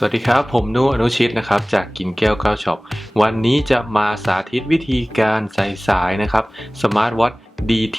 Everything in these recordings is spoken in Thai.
สวัสดีครับ ผมนุอนุชิตนะครับ จากกินแก้วก้าวช็อป วันนี้จะมาสาธิตวิธีการใส่สายนะครับสมาร์ทวอท DT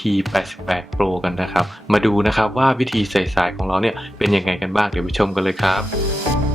88 Pro กันนะครับ มาดูนะครับว่าวิธีใส่สายของเราเนี่ยเป็นยังไงกันบ้างเดี๋ยวไปชมกันเลยครับ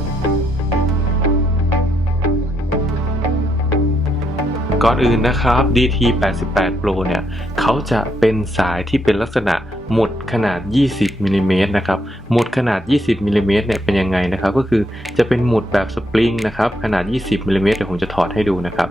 ก่อนอื่นนะครับ DT 88 Pro เนี่ยเขาจะเป็นสายที่เป็นลักษณะหมุดขนาด 20มิลลิเมตรนะครับหมุดขนาด 20มิลลิเมตรเนี่ยเป็นยังไงนะครับ ก็คือจะเป็นหมุดแบบสปริงนะครับขนาด 20มิลลิเมตรเดี๋ยวผมจะถอดให้ดูนะครับ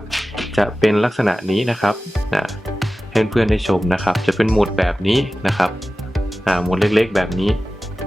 จะเป็นลักษณะนี้นะครับนะให้เพื่อนๆได้ชมนะครับ จะเป็นหมุดแบบนี้นะครับหมุดเล็กๆ แบบนี้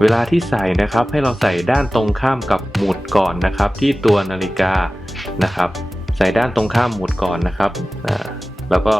เวลาที่ใส่นะครับให้เราใส่ด้านตรงข้ามกับหมุดก่อนนะครับ ที่ตัวนาฬิกานะครับ ใส่ด้านตรงข้ามหมุดก่อนนะครับแล้วก็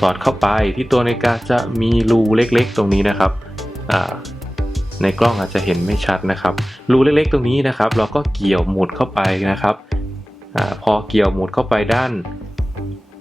สอดเข้าไปที่ตัวนาฬิกาจะมีรูเล็กๆ ตรงนี้นะครับในกล้องอาจจะเห็นไม่ชัดนะครับ รูเล็กๆ ตรงนี้นะครับ เราก็เกี่ยวหมุดเข้าไปนะครับอพอเกี่ยวหมุดเข้าไปด้าน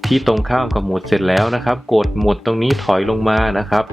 ที่ตรงข้ามกับหมุดเสร็จแล้วนะครับ กดหมุดตรงนี้ถอยลงมานะครับ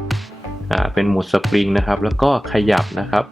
เป็นหมุดสปริงนะครับ แล้วก็ขยับนะครับ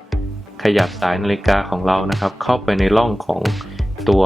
ขยับสายนาฬิกาของเรานะครับ เข้าไปในร่องของตัว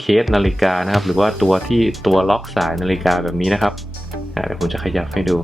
เคสนาฬิกานะครับ หรือว่าตัวที่ตัวล็อกสายนาฬิกาแบบนี้นะครับเดี๋ยวผมจะขยับให้ดู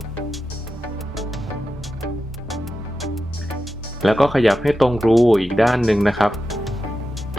แล้วก็ขยับให้ตรงรูอีกด้านหนึ่งนะครับ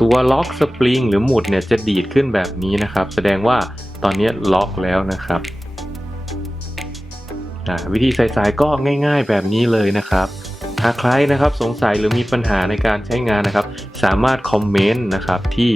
ตัวล็อกสปริงหรือหมุดเนี่ยจะดีดขึ้นแบบนี้นะครับ แสดงว่าตอนนี้ล็อกแล้วนะครับวิธีใส่สายก็ง่าย ๆ แบบนี้เลยนะครับหากใครนะครับสงสัยหรือมีปัญหาในการใช้งานนะครับ สามารถคอมเมนต์นะครับที่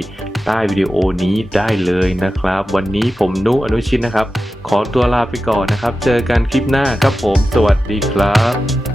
ใต้วิดีโอนี้ได้เลยนะครับ วันนี้ผมนุอนุชิตนะครับ ขอตัวลาไปก่อนนะครับ เจอกันคลิปหน้าครับผม สวัสดีครับ